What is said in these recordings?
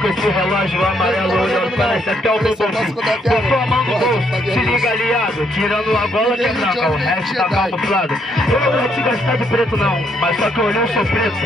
com esse relógio amarelo olhando, parece até o bolsinho. Botou a mão no bolso, se liga aliado, tirando a gola que é branca, o resto tá camuflado. Eu não vou te gastar de preto não, mas só que eu olhei, eu sou preto.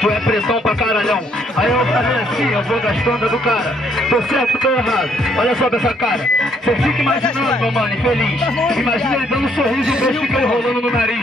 Tu é pretão pra caralhão. Aí eu falei assim, eu vou gastando do cara. Tô certo, tô errado. Olha só dessa cara. Você fica imaginando, meu mano, infeliz. Imagina ele dando um sorriso e o beijo fica enrolando no nariz.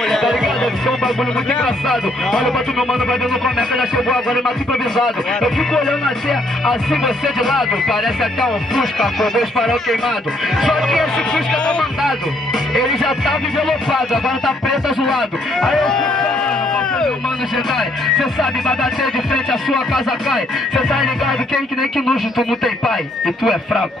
Tá? Deve ser um bagulho muito engraçado. Olha pra tu, meu mano, vai vendo como é que já chegou agora e mata improvisado. Eu fico olhando até assim você de lado. Parece até um Fusca com dois farol queimado. Só que esse Fusca tá mandado. Ele já tava envelopado, agora tá preto azulado. Aí eu fico mano Jedi? Cê sabe, vai bater de frente, a sua casa cai. Cê tá ligado, quem que nem que nuge, tu não tem pai. E tu é fraco,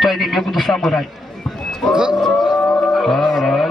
tu é inimigo do samurai. Caralho.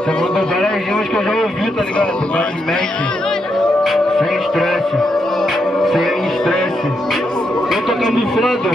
Você mandou várias rimas que eu já ouvi, tá ligado? Mad Mac. Sem estresse. Sem estresse. Eu tô camuflado.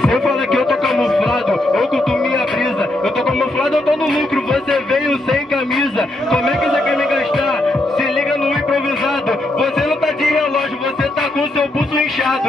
Você fala que eu tô camuflado, eu curto minha brisa. Eu tô camuflado, eu tô no lucro. Você veio sem camisa. Como é que você quer me gastar? Se liga no improvisado. Você não tá de relógio, você tá com seu pulso inchado.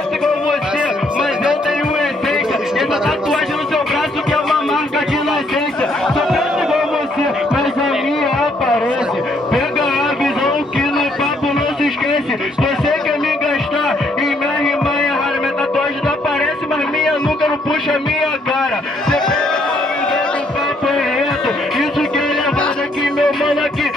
Preto igual você, mas eu tenho essência. Essa tatuagem no seu braço que é uma marca de nascença. Sou preto igual você, mas a minha aparece. Pega a visão que no papo não se esquece. Você quer me gastar e minha rima é rara. Minha tatuagem não aparece, mas minha nuca não puxa minha cara. Você pega a visão que o papo é reto. Isso que é levado aqui, meu mano, aqui.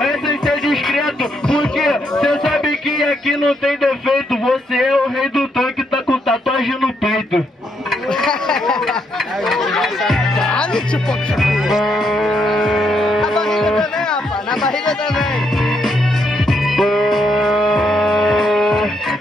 É discreto. Porque você sabe que aqui não tem defeito. Você é o rei do tanque, Ah, tipo, na barriga também, rapaz. Na barriga também.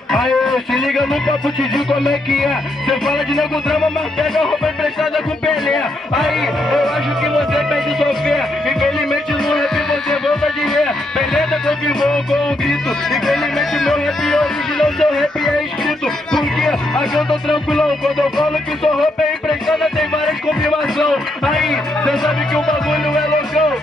Aê, se liga no papo, te digo como é que é. Você fala de nego drama, mas pega roupa emprestada com Pelé. Aí, eu acho que você perde sua fé. Infelizmente no rap você volta de ré. Pelé já confirmou com um grito. Infelizmente meu rap original, seu rap é escrito. Porque aqui eu tô tranquilão. Quando eu falo que sua roupa é emprestada, tem várias confirmações. Aí, você sabe que o bagulho é loucão.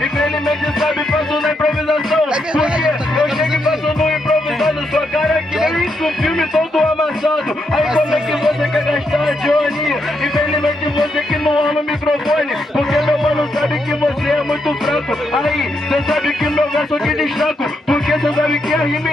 Infelizmente sabe, faço na improvisação. Porque eu chego e faço no improvisado. Sua cara é que nem isso, filme todo amassado. Aí como é que você quer gastar, Johnny? Infelizmente você que não ama o microfone. Porque meu mano sabe que você é muito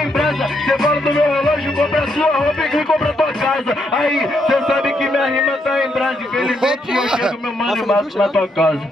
que a rima em brasa. Você fala do meu relógio, compra sua roupa e compra tua casa. Aí, você sabe que minha rima tá em brasa. Infelizmente eu chego, meu mano, e mato na tua casa.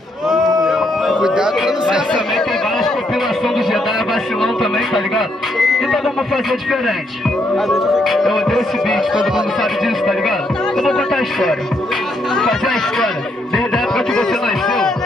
Cuidado pra não Mas ser. também tem várias compilações do Jedi vacilão também, tá ligado? Então vamos fazer diferente. Eu odeio esse beat, todo mundo sabe disso, tá ligado? Eu vou contar a história. Fazer a história. Desde a época que você nasceu,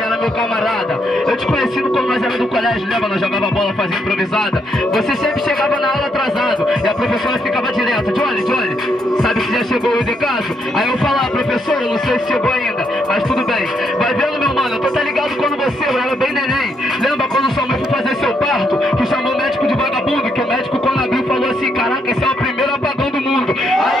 camarada. Eu te conheci quando nós éramos do colégio, lembra? Nós jogava bola, fazia improvisada. Você sempre chegava na aula atrasado. E a professora ficava direto. Johnny, Johnny, sabe que já chegou o de caso? Aí eu falava, professora, eu não sei se chegou ainda, mas tudo bem. Vai vendo, meu mano, eu tô tá ligado quando você, eu era bem neném. Lembra quando sua mãe foi fazer seu parto? Que chamou o médico de vagabundo? Que o médico, quando abriu, falou assim: Caraca, esse é o primeiro apagão do mundo. Aí,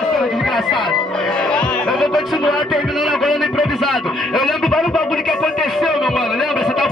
você seu desgraçado. Eu vou continuar terminando agora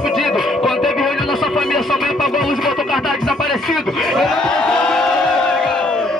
fudido. Quando teve reunião na sua família, sua mãe apagou a luz e botou cartaz desaparecido.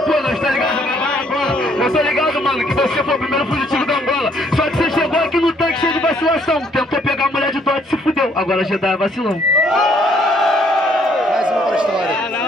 Pô, nós tá ligado? Agora, Eu tô ligado, mano, que você foi o primeiro fugitivo da Angola. Só que você chegou aqui no tanque cheio de vacilação. Tentou pegar a mulher de Dodge e se fudeu. Agora Jedi é vacilão. Mais uma pra história.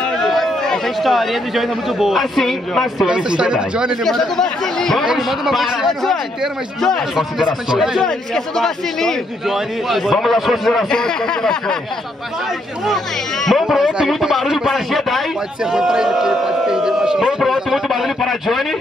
Essa historinha do Johnny é muito boa. Assim nasceu Essa esse história do. Johnny, ele Esqueceu manda. do vacilinho. Ele manda uma Vamos vacilar no inteiro, mas Johnny. Considerações. essa Johnny, esqueceu do vacilinho. Vamos às considerações considerações. Mão pro outro, muito barulho para Jedi. Pode ser ruim pra ele, porque ele pode perder uma chance. Mão pro outro, muito barulho para Johnny.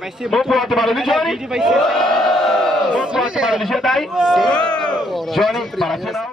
Vai ser Vamos pro outro barulho, Johnny. Vai ser Mão pro outro barulho Jedi. Johnny, para a final.